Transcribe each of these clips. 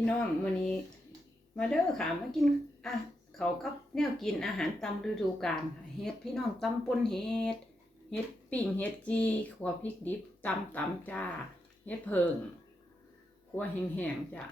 พี่น้องมื้อนี้ มาเด้อค่ะ มากินอะเขากับแนวกินอาหารตามฤดูกาลค่ะเฮ็ดพี่น้องตำปนเฮ็ดเฮ็ดปิ้งเฮ็ดจีขัวพริกดิบตำตำจ้าเฮ็ดเพิงขัวแห้งๆจ้า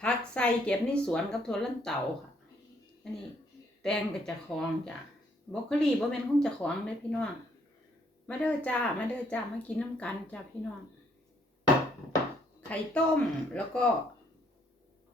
ผักใส่เก็บในสวนกับถั่วลันเตาค่ะ อันนี้แตงก็จะคองจ้ะบรอกโคลีบ่แม่นของจะของเด้พี่น้องมาเด้อจ้า มาเด้อจ้ามากินน้ำกันจ้าพี่น้อง ไข่ต้มแล้วก็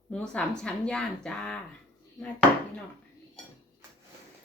หมูสามชั้นย่างจ้ามาจ้าพี่น้อง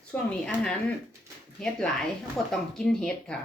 ช่วงนี้อาหารเฮ็ดหลายเขาก็ต้องกินเฮ็ดค่ะ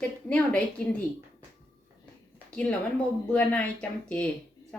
จะแนวใดกินทีกินแล้วมันบเบื่อหนายจำเจซ้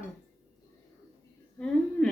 ำอืม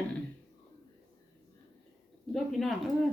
ด้วยพี่น้องเออ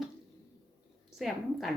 แซ่บน้ำกัน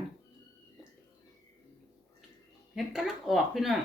เห็ดกำลังออกพี่น้อง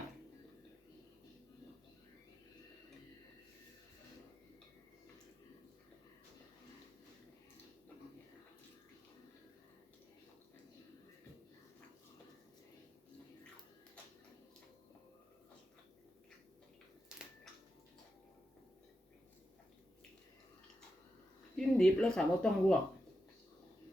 กินดิบแล้วค่ะเราต้องลวก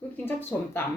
ก็กินกับสมตำ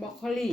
บอกโคลี่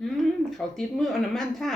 อืมเขาติดมือเอาน้ำมันท่า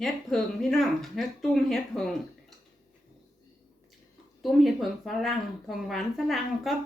เฮ็ดเพิงพี่น้องเฮ็ดตุ้มเฮ็ดเพิงตุ้มเฮ็ดเพิงฝรั่งผงหวานฝรั่งกับ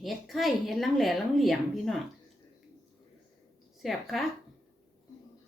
เห็ดไข่เห็ดลังแหล่ลังเหลี่ยมพี่น้องแซ่บค่ะ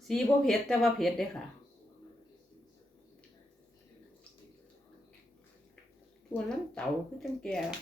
สีบ่เผ็ดแต่ว่าเผ็ดเด้ค่ะตัวลังเต่าคือจังแก่ละ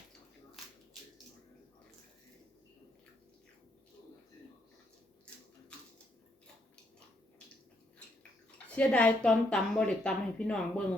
เสียดายตอนตำบ่ได้ตำให้พี่น้องเบิ่ง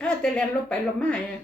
ถ้าแต่แลนลบไปลบมาเนี่ย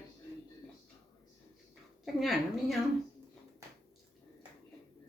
จักงานมันไม่ยัง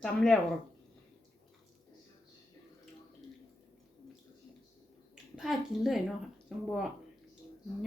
จำแล้วก็พากินเลยเนาะค่ะต้องบอก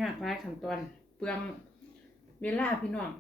ยากหลายขั้นตอน เปลืองเวลาพี่น้อง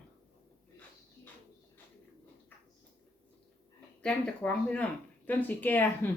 แกงจะคว้างพี่น้อง จนสีแก่หึ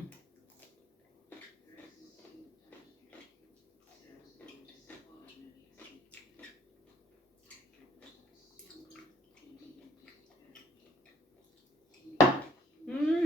อืม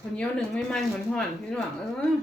ข้าวเหนียวหนึ่งไม่มันหอนหอนพี่น้องเออ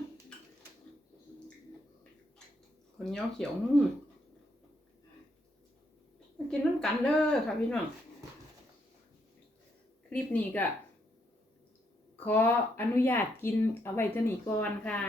ข้าวเหนียวเขียวอืมากินน้ำกันเด้อค่ะพี่น้อง คลิปนี้ก็ ขออนุญาตกินเอาไว้เท่านี้ก่อนค่ะ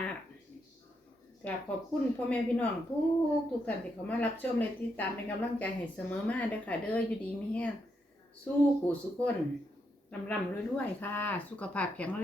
กราบขอบคุณพ่อแม่พี่น้องทุกทุกท่านที่เข้ามารับชมและติดตามเป็นกำลังใจให้เสมอมาเด้อค่ะ เด้ออยู่ดีไม่แห้งสู้ขู่สุขคนลำลำรวยๆค่ะ สุขภาพแข็งแรง